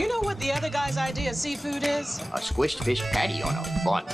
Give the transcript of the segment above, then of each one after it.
You know what the other guy's idea of seafood is? A squished fish patty on a bun.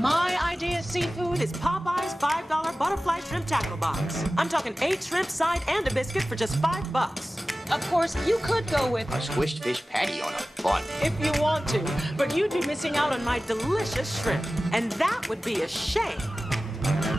My idea of seafood is Popeyes $5 butterfly shrimp tackle box. I'm talking eight shrimp side and a biscuit for just five bucks. Of course, you could go with A squished fish patty on a bun. if you want to, but you'd be missing out on my delicious shrimp, and that would be a shame.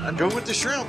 I'd go with the shrimp.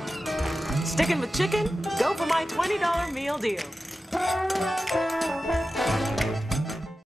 Sticking with chicken? Go for my $20 meal deal.